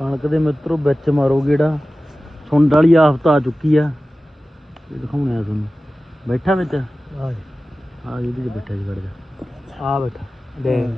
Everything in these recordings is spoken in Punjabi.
ਕਣਕ ਦੇ ਮਿੱਤਰੋ ਵਿੱਚ ਮਾਰੋ ਗੇੜਾ। ਸੁੰਡ ਵਾਲੀ ਆਫਤ ਆ ਚੁੱਕੀ ਆ। ਇਹ ਦਿਖਾਉਣੇ ਆ ਤੁਹਾਨੂੰ। ਬੈਠਾ ਵਿੱਚ? ਆ ਜੀ। ਆ ਇਹਦੇ ਵਿੱਚ ਬੈਠਾ ਜੀ ਵੜ ਜਾ। ਆ ਬੈਠਾ। ਦੇ।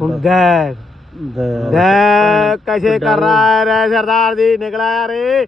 ਹੁਣ ਦੇ। ਦੇ। ਕੈਸੇ ਕਰ ਰਹਾ ਹੈ ਰੇ ਸਰਦਾਰ ਜੀ ਨਿਕਲਾ ਯਾਰ ਏ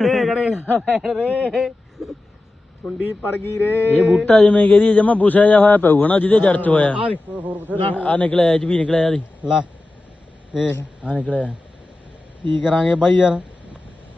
ਢੇਗੜੇ ਨਾ ਰੇ। ਕੁੰਡੀ ਪੜ ਗਈ ਰੇ। ਇਹ ਬੂਟਾ ਜਿਵੇਂ ਕਹਦੀ ਜਮਾ ਬੁਸਿਆ ਜਾ ਹੋਇਆ ਪਊਗਾ ਨਾ ਜਿਹਦੇ ਜੜ ਚ ਹੋਇਆ। ਆ ਨਿਕਲਿਆ ਐਜ ਵੀ ਨਿਕਲਿਆ ਇਹਦੀ। ਲਾ। ਦੇਖ। ਆ ਨਿਕਲਿਆ। ਕੀ ਕਰਾਂਗੇ ਬਾਈ ਯਾਰ?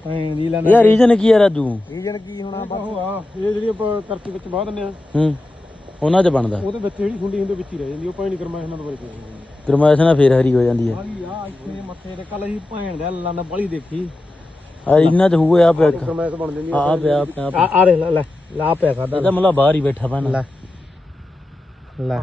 ਐਂ ਦੀ ਲੈਣਾ ਇਹ ਰੀਜਨ ਕੀ ਆ ਰਾਜੂ? ਰੀਜਨ ਕੀ ਹੋਣਾ ਬਸ? ਆ ਇਹ ਜਿਹੜੀ ਆਪਾਂ ਕਰਤੀ ਵਿੱਚ ਬਾਹ ਦਿੰਨੇ ਆ ਹੂੰ ਉਹਨਾਂ ਚ ਬਣਦਾ। ਉਹਦੇ ਵਿੱਚ ਜਿਹੜੀ ਖੁੰਡੀ ਹੁੰਦੀ ਵਿੱਚ ਹੀ ਰਹਿ ਜਾਂਦੀ ਉਹ ਪਾਣੀ ਕਰਮਾ ਇਹਨਾਂ ਤੋਂ ਬੜੀ ਗਰਮਾਇਸ਼ ਨਾਲ ਫੇਰ ਹਰੀ ਹੋ ਜਾਂਦੀ ਹੈ ਆ ਇੱਥੇ ਮੱਥੇ ਤੇ ਕੱਲ ਅਸੀਂ ਭੈਣ ਦਾ ਲੰਨ ਬੜੀ ਦੇਖੀ। ਆ ਇਹਨਾਂ ਚ ਹੋਇਆ ਪਿਆ ਇੱਕ। ਕਰਮੈਸ ਬਣ ਜਾਂਦੀ ਆ ਪਿਆ ਆ ਆ ਦੇਖ ਲੈ ਲੈ ਲਾ ਪਿਆ ਖਾਦਾ ਇਹਦਾ ਮਤਲਬ ਬਾਹਰ ਹੀ ਬੈਠਾ ਪੈਣਾ ਲੈ ਲੈ।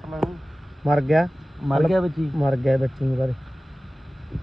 ਮਰ ਗਿਆ। ਮਰ ਗਿਆ ਬੱਚੀ ਮਰ ਗਿਆ ਬੱਚੀ ਨੂੰ ਬਾਰੇ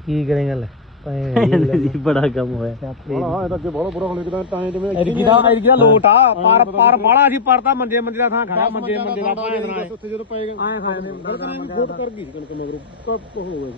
ਕੀ ਕਰੇਗਾ ਲੈ? ਬੜਾ ਕੰਮ ਹੋਇਆ। ਹਾਂ ਇਹ ਤਾਂ ਅੱਗੇ ਬਹੁਤ ਬੁਰਾ ਹੋਣ ਲੱਗਦਾ ਤਾਂ ਜਿਵੇਂ ਐਰਗੀ ਦਾ ਐਰਗੀ ਦਾ ਲੋਟ ਆ ਪਰ ਪਰ ਬਾਲਾ ਸੀ ਪਰ ਤਾਂ ਮੰਜੇ ਮੰਜੇ ਦਾ ਥਾਂ ਖੜਾ ਮੰਜੇ ਮੰਜੇ ਦਾ ਭੈਣ ਦਾ ਉੱਥੇ ਜਦੋਂ ਪਏਗਾ ਐ ਖਾਏ ਨੇ ਫੋਟ ਕਰ ਗਈ ਕਣਕ ਮਗਰ। ਕੱਪ ਹੋ ਗਿਆ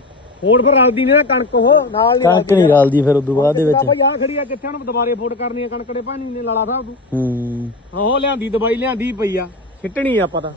ਫੋਟ ਫਿਰ ਰਲਦੀ ਨਹੀਂ ਨਾ ਕਣਕ ਉਹ ਨਾਲ ਨਹੀਂ ਕਣਕ ਨਹੀਂ ਗਾਲਦੀ ਫਿਰ ਉਦੋਂ ਬਾਅਦ ਦੇ ਵਿੱਚ। ਭਾਈ ਆ ਖੜੀ ਆ ਕਿੱਥੇ ਹੁਣ ਦੁਬਾਰੇ ਫੋਟ ਕਰਨੀ ਆ ਕਣਕੜੇ ਪਾਣੀ ਨੇ ਲਾਲਾ ਸਾਹਿਬ ਤੂੰ ਹੂੰ। ਉਹ ਲਿਆਂਦੀ ਦਵਾਈ ਲਿਆਂਦੀ ਪਈ ਆ ਸਿੱਟਣੀ ਆ ਪਤਾ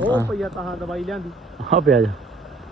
ਉਹ ਪਈ ਆ ਤਾਂ ਦਵਾਈ ਲਿਆਂਦੀ। ਆ ਪਿਆ ਜਾ।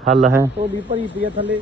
ਹੱਲ ਹੈ। ਢੋਲੀ ਭਰੀ ਪਈ ਆ ਥੱਲੇ।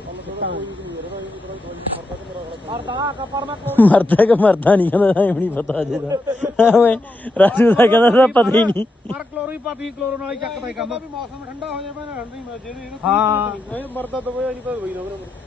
ਮਰਦਾ ਕਿ ਮਰਦਾ ਨਹੀਂ ਕਹਿੰਦਾ ਐਵੇਂ ਨਹੀਂ ਪਤਾ ਅਜੇ ਦਾ ਓਏ ਰਾਜੂ ਦਾ ਕਹਿੰਦਾ ਤਾਂ ਪਤਾ ਹੀ ਨਹੀਂ। ਮਰ ਕਲੋਰੀ ਪਾਤੀ ਕਲੋਰੋ ਨਾਲ ਹੀ ਚੱਕਦਾ ਹੀ ਕੰਮ। ਵੀ ਮੌਸਮ ਠੰਡਾ ਹੋ ਜਾਵੇ ਨਾ ਠੰਡੀ ਜਿਹੜੇ ਹਾਂ। ਇਹ ਮਰਦਾ ਦਵਾਈ ਨਹੀਂ ਪਤਾ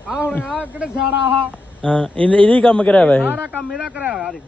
ਨਾ ਆ ਹੁਣ ਆ ਕਿਹੜੇ ਸਿਆੜਾ ਆ ਹਾਂ ਇਹਦੇ ਹੀ ਕੰਮ ਕਰਿਆ ਵਾ ਇਹ। ਸਾਰਾ ਕੰਮ ਇਹਦਾ ਕਰਾਇਆ ਹੋਇਆ ਦੇਖ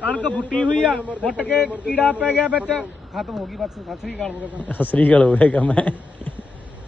ਕਣਕ ਫੁੱਟੀ ਹੋਈ ਆ ਫੁੱਟ ਕੇ ਕੀੜਾ ਪੈ ਗਿਆ ਵਿੱਚ। ਖਤਮ ਹੋ ਗਈ ਬਸ ਸਤਿ ਸ੍ਰੀ ਅਕਾਲ ਹੋ ਗਿਆ ਕੰਮ ਸਸਰੀ ਗੱਲ ਹੋ ਗਿਆ ਕੰਮ ਹੈ।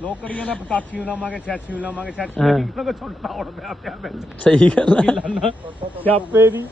ਲੋਕ ਕਰੀਆਂ ਦਾ 85 ਨੂੰ ਲਾਵਾਂਗੇ 86 ਨੂੰ ਲਾਵਾਂਗੇ 86 ਹਾਂ। ਨੂੰ ਕਿਉਂਕਿ ਛੋਟਾ ਉੜ ਪਿਆ ਪਿਆ ਵਿੱਚ। ਸਹੀ ਗੱਲ ਹੈ ਲਾਨਾ ਛਾਪੇ ਦੀ।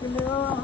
ਕਿੰਨੇ ਆ